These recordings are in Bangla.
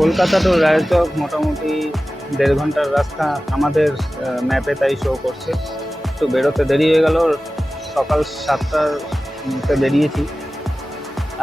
কলকাতা টু রায়চক মোটামুটি দেড় ঘণ্টার রাস্তা আমাদের ম্যাপে তাই শো করছে। একটু বেরোতে দেরি হয়ে গেল, সকাল সাতটার মধ্যে বেরিয়েছি।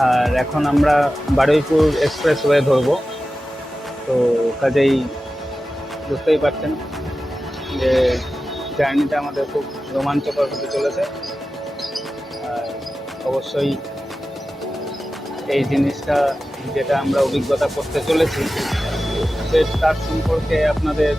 আর এখন আমরা বারুইপুর এক্সপ্রেস ওয়ে ধরবো। তো কাজেই বুঝতেই পারছেন যে জার্নিটা আমাদের খুব রোমাঞ্চকর হতে চলেছে। আর অবশ্যই এই জিনিসটা যেটা আমরা অভিজ্ঞতা করতে চলেছি, সে তার সম্পর্কে আপনাদের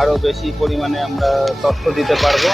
আরও বেশি পরিমাণে আমরা তথ্য দিতে পারব।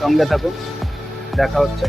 সঙ্গে থাকুন, দেখা হচ্ছে।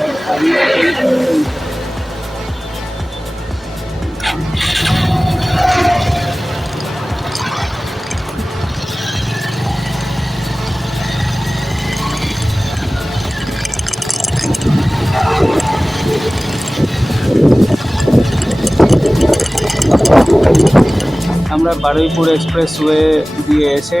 আমরা বারুইপুর এক্সপ্রেস ওয়ে দিয়ে এসে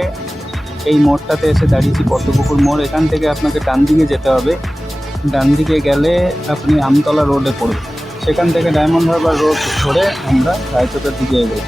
এই মোড়টাতে এসে দাঁড়িয়েছি পদ্মপুকুর মোড়। এখান থেকে আপনাকে ডান দিকে যেতে হবে। ডান দিকে গেলে আপনি আমতলা রোডে পড়বে সেখান থেকে ডায়মন্ড হারবার রোড ধরে আমরা রায়চকের দিকে এগোই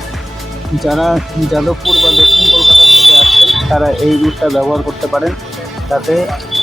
যারা যাদবপুর বা দক্ষিণ কলকাতা থেকে আসছেন, তারা এই রুটটা ব্যবহার করতে পারেন। তাতে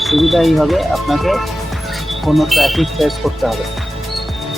সুবিধাই হবে, আপনাকে কোনো ট্রাফিক ফেস করতে হবে।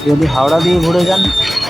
যদি হাওড়া দিয়ে ঘুরে যান,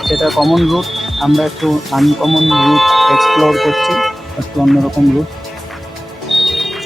সেটা কমন রুট আমরা একটু আনকমন রুট এক্সপ্লোর করছি, একটু অন্যরকম রুট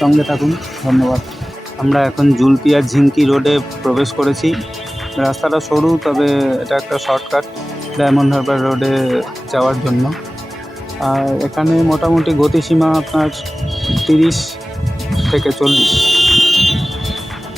সঙ্গে থাকুন, ধন্যবাদ। আমরা এখন জুলপিয়া ঝিঙ্কি রোডে প্রবেশ করেছি। রাস্তাটা সরু, তবে এটা একটা শর্টকাট ডায়মন্ড হারবার রোডে যাওয়ার জন্য। আর এখানে মোটামুটি গতিসীমা আপনার তিরিশ থেকে চল্লিশ।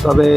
তবে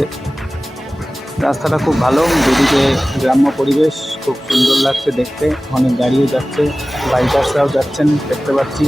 রাস্তাটা খুব ভালো। দুদিকে গ্রাম্য পরিবেশ, খুব সুন্দর লাগছে দেখতে। অনেক গাড়িও যাচ্ছে বাইকার্সরাও যাচ্ছেন, দেখতে পাচ্ছি।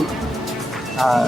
আর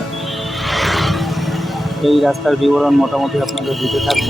এই রাস্তার বিবরণ মোটামুটি আপনাদের দিতে থাকব,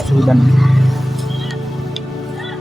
অসুবিধা নেই।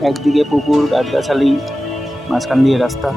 একদিকে পুকুর, গাছগাছালি, মাঝখান দিয়ে রাস্তা,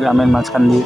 গ্রামের মাঝখান দিয়ে।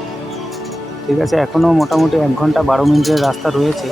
ঠিক আছে, এখনও মোটামুটি এক ঘণ্টা বারো মিনিটের রাস্তা রয়েছে।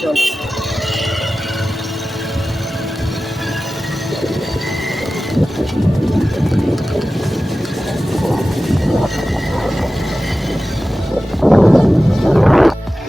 চলো।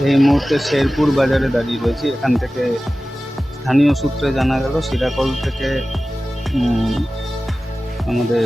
এই মুহূর্তে শেরপুর বাজারে দাঁড়িয়ে রয়েছি। এখান থেকে স্থানীয় সূত্রে জানা গেল সিরাকল থেকে আমাদের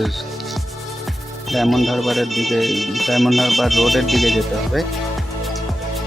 ডায়মন্ড হারবারের দিকে, ডায়মন্ড হারবার রোডের দিকে যেতে হবে।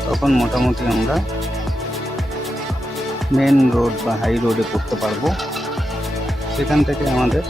তখন মোটামুটি আমরা মেন রোড বা হাই রোডে পড়তে পারব। সেখান থেকে আমাদের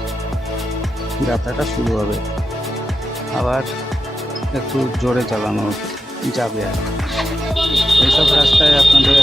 যাত্রাটা শুরু হবে। আবার একটু জোরে চালানো যাবে আর। এইসব রাস্তায় আপনাদের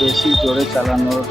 বেশি জোরে চালানোর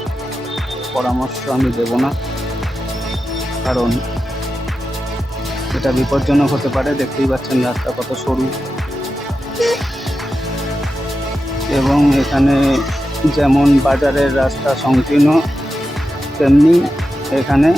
পরামর্শ আমি দেব না। কারণ এটা বিপজ্জনক হতে পারে। দেখতেই পাচ্ছেন রাস্তা কত সরু। এবং এখানে যেমন বাজারের রাস্তা সংকীর্ণ, তেমনি এখানে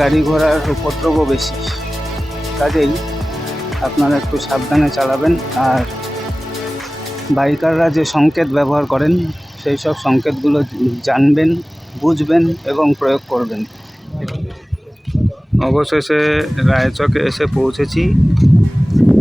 গাড়ি ঘোড়ার উপদ্রবও বেশি। কাজেই আপনারা একটু সাবধানে চালাবেন আর বাইকাররা যে সংকেত ব্যবহার করেন, সেই সব সংকেতগুলো জানবেন, বুঝবেন এবং প্রয়োগ করবেন। অবশেষে রায়চকে এসে পৌঁছেছি।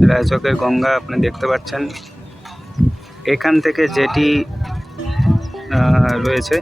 রায়চকের গঙ্গা আপনি দেখতে পাচ্ছেন। এখান থেকে যেটি রয়েছে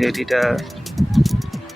জেটিটা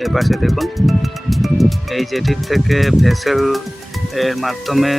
এপাশে দেখুন, এই জেটির থেকে ভেসেল এর মাধ্যমে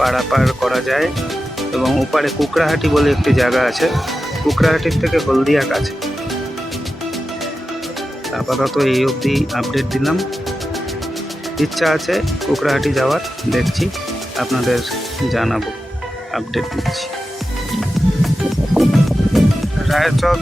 পারাপার করা যায় এবং ওপারে কুকড়াহাটি বলে একটি জায়গা আছে। কুকড়াহাটির থেকে হলদিয়া কাছে। আপাতত এই অবধি আপডেট দিলাম। ইচ্ছা আছে কুকড়াহাটি যাওয়ার, দেখছি, আপনাদের জানাব আপডেট দিচ্ছি। আহ,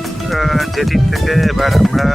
জেটির থেকে এবার আমরা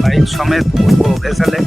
বাইক সমেত উঠবো ভেসেলে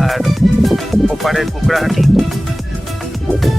আর ওপারে কুকড়াহাটি।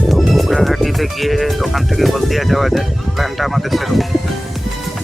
তো কুকড়াহাটিতে গিয়ে ওখান থেকে হলদিয়া যাওয়া যায় প্ল্যানটা আমাদের সেরকম।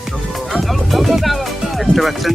তো দেখতে পাচ্ছেন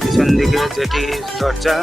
পিছন দিকে যেটি দরজা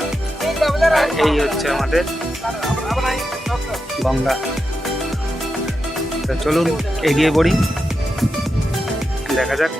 এই হচ্ছে আমাদের গঙ্গা। চলুন এগিয়ে পড়ি। দেখা যাক।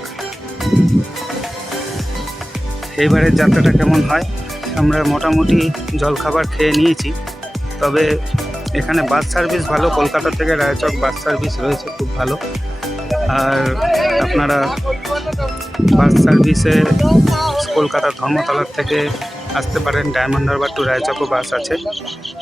এইবারের যাত্রাটা কেমন হয়? আমরা মোটামুটি জলখাবার খেয়ে নিয়েছি। তবে এখানে বাস সার্ভিস ভালো, কলকাতা থেকে রায়চক বাস সার্ভিস রয়েছে খুব ভালো। আর আপনারা বাস সার্ভিসে কলকাতা ধর্মতলার থেকে আসতে পারেন ডায়মন্ড হারবার টু রায়চকও বাস আছে।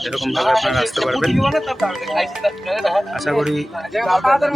এরকমভাবে আপনারা আসতে পারবেন। আশা করি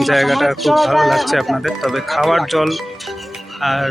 জায়গাটা খুব ভালো লাগছে আপনাদের। তবে খাওয়ার জল আর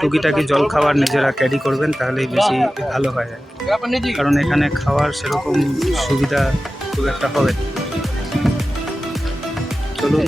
টুকিটাকি জল খাবার নিজেরা ক্যারি করবেন, তাহলেই বেশি ভালো হয় কারণ এখানে খাওয়ার সেরকম সুবিধা খুব একটা হবে। চলুন,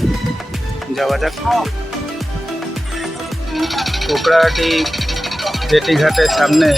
যাওয়া যাক। কোকড়াহাটি জেটিঘাটের সামনে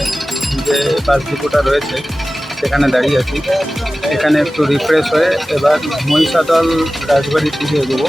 যে বাস ডিপোটা রয়েছে, সেখানে দাঁড়িয়ে আছি। এখানে একটু রিফ্রেশ হয়ে এবার মহিষাদল রাজবাড়ির দিকে এগোবো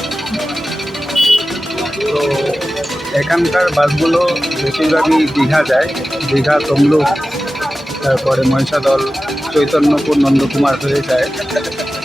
তো এখানকার বাসগুলো বেশিরভাগই দীঘা যায়, দীঘা, তমলুক, তারপরে মহিষাদল, চৈতন্যপুর, নন্দকুমার হয়ে যায়।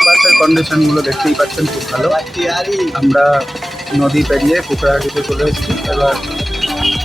বাসের কন্ডিশনগুলো দেখতেই পাচ্ছেন খুব ভালো। আমরা নদী পেরিয়ে কুকড়াহাটিতে চলে এসেছি। এবার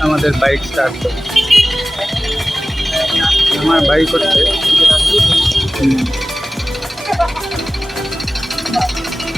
আমাদের বাইক স্টার্ট করব। আমার বাইক হচ্ছে হুম,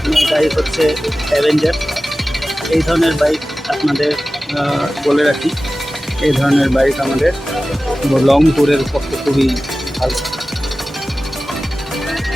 আমার বাইক হচ্ছে অ্যাভেঞ্জার এই ধরনের বাইক আপনাদের বলে রাখি। এই ধরনের বাইক আমাদের লং ট্যুরের পক্ষে খুবই ভালো।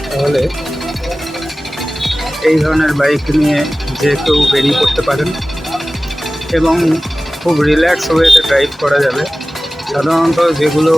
তাহলে এই ধরনের বাইক নিয়ে যে কেউ বেরিয়ে পড়তে পারেন এবং খুব রিল্যাক্স ওয়েতে ড্রাইভ করা যাবে। সাধারণত যেগুলো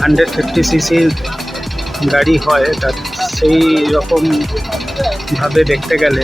হান্ড্রেড ফিফটি সিসির গাড়ি হয় তার সেই রকমভাবে দেখতে গেলে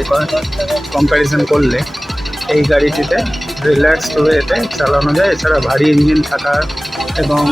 কম্প্যারিজন করলে এই গাড়িটিতে রিল্যাক্স ওয়েতে চালানো যায়। এছাড়া ভারী ইঞ্জিন থাকা এবং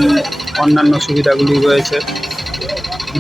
অন্যান্য সুবিধাগুলি রয়েছে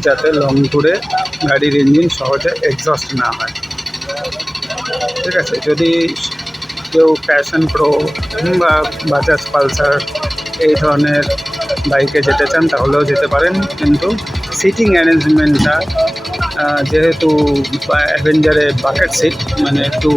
যাতে লং ট্যুরে গাড়ির ইঞ্জিন সহজে এক্সস্ট না হয়। ঠিক আছে, যদি কেউ প্যাশন প্রো বা বাজাজ পালসার এই ধরনের বাইকে যেতে চান, তাহলেও যেতে পারেন। কিন্তু সিটিং অ্যারেঞ্জমেন্টটা যেহেতু অ্যাভেঞ্জারে বাকেট সিট মানে একটু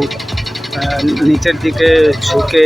নিচের দিকে ঝুঁকে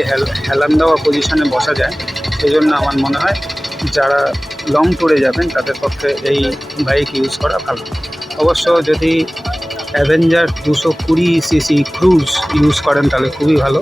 হেলান দেওয়া পজিশনে বসা যায় সেই জন্য আমার মনে হয় যারা লং ট্যুরে যাবেন, তাদের পক্ষে এই বাইক ইউজ করা ভালো। অবশ্য যদি অ্যাভেঞ্জার দুশো কুড়ি সিসি ক্রুজ ইউজ করেন, তাহলে খুবই ভালো।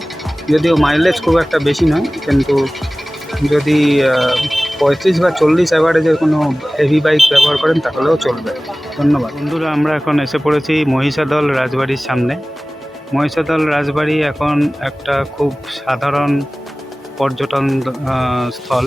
যদিও মাইলেজ খুব একটা বেশি নয়, কিন্তু যদি পঁয়ত্রিশ বা চল্লিশ অ্যাভারেজের কোনো হেভি বাইক ব্যবহার করেন, তাহলেও চলবে। ধন্যবাদ। বন্ধুরা, আমরা এখন এসে পড়েছি মহিষাদল রাজবাড়ির সামনে। মহিষাদল রাজবাড়ি এখন একটা খুব সাধারণ পর্যটন স্থল।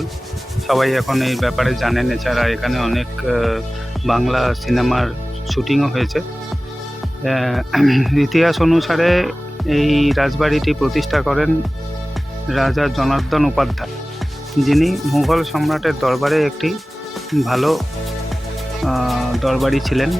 সবাই এখন এই ব্যাপারে জানেন। এছাড়া এখানে অনেক বাংলা সিনেমার শুটিংও হয়েছে। ইতিহাস অনুসারে এই রাজবাড়িটি প্রতিষ্ঠা করেন রাজা জনার্দন উপাধ্যায়। যিনি মুঘল সম্রাটের দরবারে একটি ভালো দরবারি ছিলেন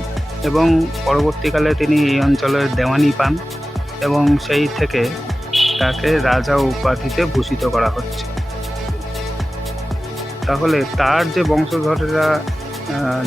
এবং পরবর্তীকালে তিনি এই অঞ্চলের দেওয়ানি পান এবং সেই থেকে তাকে রাজা উপাধিতে ভূষিত করা হচ্ছে। তাহলে তার যে বংশধরেরা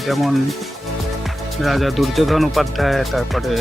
যেমন রাজা দুর্যোধন উপাধ্যায়, তারপরে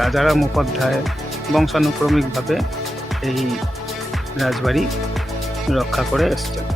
রাজারাম উপাধ্যায়, বংশানুক্রমিকভাবে এই রাজবাড়ি রক্ষা করে এসছেন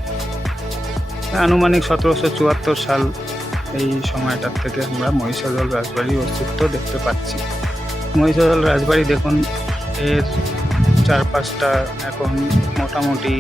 আনুমানিক সতেরোশো চুয়াত্তর সাল এই সময়টার থেকে আমরা মহিষাদল রাজবাড়ির অস্তিত্ব দেখতে পাচ্ছি। মহিষাদল রাজবাড়ি দেখুন, এর চারপাশটা এখন মোটামুটি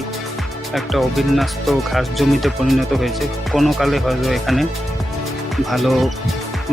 একটা অবিন্যস্ত ঘাস জমিতে পরিণত হয়েছে। কোনো কালে হয়তো এখানে ভালো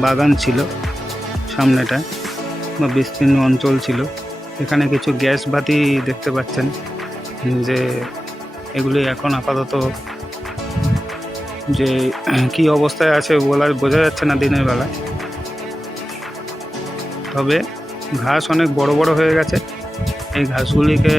বাগান ছিল সামনেটায় বা বিস্তীর্ণ অঞ্চল ছিল। এখানে কিছু গ্যাস বাতি দেখতে পাচ্ছেন যে এগুলি এখন আপাতত যে, কি অবস্থায় আছে বলার বোঝা যাচ্ছে না দিনের বেলা। তবে ঘাস অনেক বড় বড় হয়ে গেছে। এই ঘাসগুলিকে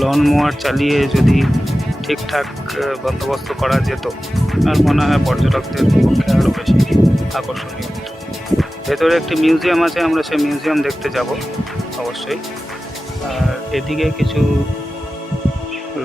লন মোয়ার চালিয়ে যদি ঠিকঠাক বন্দোবস্ত করা যেত আর মনে হয় পর্যটকদের পক্ষে আরও বেশি আকর্ষণীয় ভেতরে একটি মিউজিয়াম আছে, আমরা সেই মিউজিয়াম দেখতে যাব অবশ্যই। আর এদিকে কিছু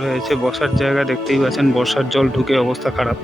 রয়েছে, বসার জায়গা দেখতেই পাচ্ছেন, বর্ষার জল ঢুকে অবস্থা খারাপ।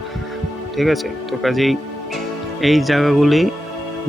ঠিক আছে? তো কাজেই এই জায়গাগুলি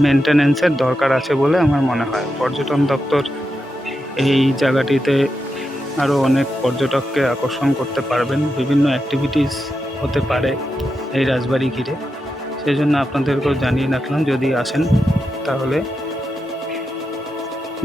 মেনটেনেন্সের দরকার আছে বলে আমার মনে হয়। পর্যটন দপ্তর এই জায়গাটিতে আরও অনেক পর্যটককে আকর্ষণ করতে পারবেন। বিভিন্ন অ্যাক্টিভিটিস হতে পারে এই রাজবাড়ি ঘিরে। সেই জন্য আপনাদেরকেও জানিয়ে রাখলাম, যদি আসেন তাহলে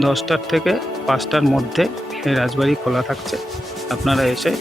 দশটার থেকে পাঁচটার মধ্যে এই রাজবাড়ি খোলা থাকছে। আপনারা এসে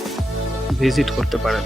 ভিজিট করতে পারেন।